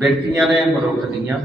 ਬਿਰਤੀਆਂ ਨੇ ਮਨੁੱਖ ਦੀਆਂ,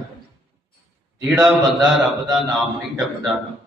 ਜਿਹੜਾ ਬੰਦਾ ਰੱਬ ਦਾ ਨਾਮ ਨਹੀਂ ਜਪਦਾ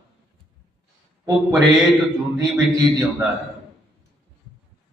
ਉਹ ਪ੍ਰੇਤ ਜੁੰਦੀ ਵਿੱਚ ਹੀ ਜਿਉਂਦਾ ਹੈ।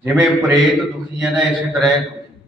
ਜਿਵੇਂ ਪ੍ਰੇਤ ਦੁਖੀ ਹੈ ਨਾ, ਇਸੇ ਤਰ੍ਹਾਂ ਦੁਖੀ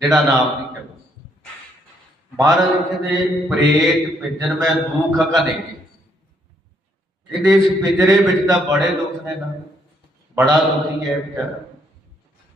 ਜਿਹੜਾ ਨਾਮ ਨਹੀਂ ਜਪਦਾ ਮਹਾਰਾਜ ਕਹਿੰਦੇ ਪ੍ਰੇਤ ਪਿੰਜਰ ਮੈਂ ਦੁੱਖ ਕਨੇਗੇ ਕਹਿੰਦੇ ਇਸ ਪਿੰਜਰੇ ਵਿੱਚ ਤਾਂ ਬੜੇ ਦੁੱਖ ਨੇ ਨਾ। ਬੜਾ ਦੁਖੀ ਹੈ ਵਿਚਾਰਾ।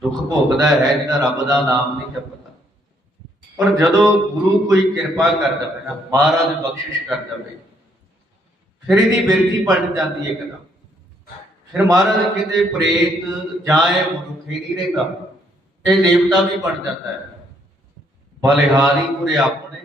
ਦੁੱਖ ਭੋਗਦਾ ਹੈ ਜਿਹੜਾ ਰੱਬ ਦਾ ਨਾਮ ਨਹੀਂ ਜਪਦਾ ਪਰ ਜਦੋਂ ਗੁਰੂ ਕੋਈ ਕਿਰਪਾ ਕਰਦਾ ਦਵੇ ਮਹਾਰਾਜ ਬਖਸ਼ਿਸ਼ ਕਰਦਾ ਦਵੇ ਫਿਰ ਇਹਦੀ ਬਿਰਤੀ ਬਣ ਜਾਂਦੀ ਹੈ ਇੱਕਦਮ ਫਿਰ ਮਹਾਰਾਜ ਕਹਿੰਦੇ, ਪ੍ਰੇਤ ਜਾਏ, ਮਨੁੱਖ ਹੀ ਨਹੀਂ ਰਹੇਗਾ ਇਹ ਦੇਵਤਾ ਵੀ ਬਣ ਜਾਂਦਾ ਹੈ। ਬਲਿਹਾਰੀ ਪੁਰੇ ਆਪਣੇ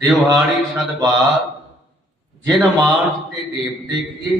ਦਿਵਹਾੜੀ ਸਦਬਾਰ ਜਿਨ ਮਾਨਸ ਤੇ ਦੇਵਤੇ ਕੀ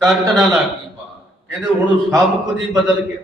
ਤਤ ਨਾ ਲਾਗੀ ਬਾਤ ਕਹਿੰਦੇ, ਹੁਣ ਸਭ ਕੁਝ ਹੀ ਬਦਲ ਗਿਆ।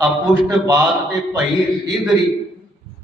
ਅਪੁਸ਼ਟ ਬਾਦ ਤੇ ਭਈ ਸੀਧਰੀ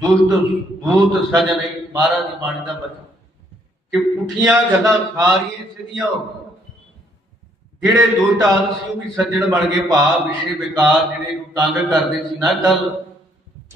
ਦੁਸ਼ਟ ਦੂਤ ਸਜਣੇ, ਮਹਾਰਾਜ ਦੀ ਬਾਣੀ ਦਾ ਬਚਨ। ਕਿ ਪੁੱਠੀਆਂ ਗੱਲਾਂ ਸਾਰੀਆਂ ਸਿੱਧੀਆਂ ਹੋ ਗਈਆਂ। ਜਿਹੜੇ ਦੁਸ਼ਟ ਆਦਿ ਸੀ, ਉਹ ਵੀ ਸੱਜਣ ਬਣ ਗਏ ਭਾਵ, ਵਿਸ਼ੇ ਵਿਕਾਰ, ਜਿਹੜੇ ਨੂੰ ਤੰਗ ਕਰਦੇ ਸੀ ਨਾ ਕੱਲ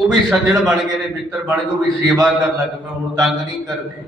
ਉਹ ਵੀ ਸੱਜਣ ਬਣ ਗਏ ਨੇ, ਮਿੱਤਰ ਬਣ ਗਏ, ਉਹ ਵੀ ਸੇਵਾ ਕਰਨ ਲੱਗ ਪਏ, ਹੁਣ ਤੰਗ ਨਹੀਂ ਕਰਦੇ।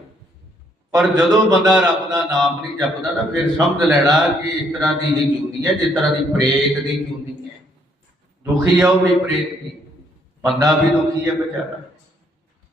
ਪਰ ਜਦੋਂ ਬੰਦਾ ਰੱਬ ਦਾ ਨਾਮ ਨਹੀਂ ਜਪਦਾ ਨਾ, ਫਿਰ ਸਮਝ ਲੈਣਾ ਕਿ ਇਸ ਤਰ੍ਹਾਂ ਦੀ ਹੀ ਜੁੰਦੀ ਹੈ, ਜਿਸ ਤਰ੍ਹਾਂ ਦੀ ਪ੍ਰੇਤ ਦੀ ਜੁੰਦੀ ਹੈ। ਦੁਖੀ ਆ, ਉਹ ਵੀ ਪ੍ਰੇਤ ਦੀ। ਬੰਦਾ ਵੀ ਦੁਖੀ ਹੈ, ਵਿਚਾਰਾ।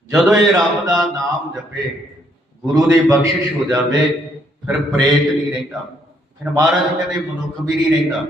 ਜਦੋਂ ਇਹ ਰੱਬ ਦਾ ਨਾਮ ਜਪੇ, ਗੁਰੂ ਦੀ ਬਖਸ਼ਿਸ਼ ਹੋ ਜਾਵੇ, ਫਿਰ ਪ੍ਰੇਤ ਨਹੀਂ ਰਹਿੰਦਾ। ਫਿਰ ਮਹਾਰਾਜ ਕਹਿੰਦੇ, ਮਨੁੱਖ ਵੀ ਨਹੀਂ ਰਹਿੰਦਾ।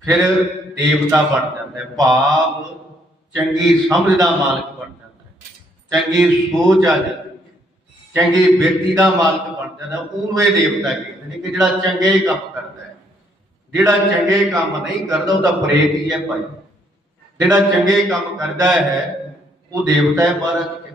ਫਿਰ ਦੇਵਤਾ ਬਣ ਜਾਂਦਾ। ਭਾਵ ਚੰਗੀ ਸਮਝ ਦਾ ਮਾਲਕ ਬਣ ਜਾਂਦਾ। ਚੰਗੀ ਸੋਚ ਆ ਜਾਂਦੀ। ਹੈ ਚੰਗੀ ਬਿਰਤੀ ਦਾ ਮਾਲਕ ਬਣ ਜਾਂਦਾ। ਉਹਨੂੰ ਇਹ ਦੇਵਤਾ ਕਹਿੰਦੇ ਨੇ ਕਿ ਜਿਹੜਾ ਚੰਗੇ ਕੰਮ ਕਰਦਾ ਹੈ। ਜਿਹੜਾ ਚੰਗੇ ਕੰਮ ਨਹੀਂ ਕਰਦਾ ਉਹ ਤਾਂ ਪ੍ਰੇਤ ਹੀ ਹੈ ਭਾਈ। ਜਿਹੜਾ ਚੰਗੇ ਕੰਮ ਕਰਦਾ ਹੈ, ਉਹ ਦੇਵਤਾ ਹੈ ਮਹਾਰਾਜ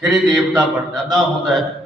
ਸ੍ਰੀ ਦੇਵਤਾ ਬਣ ਜਾਂਦਾ ਹੁੰਦਾ। ਹੈ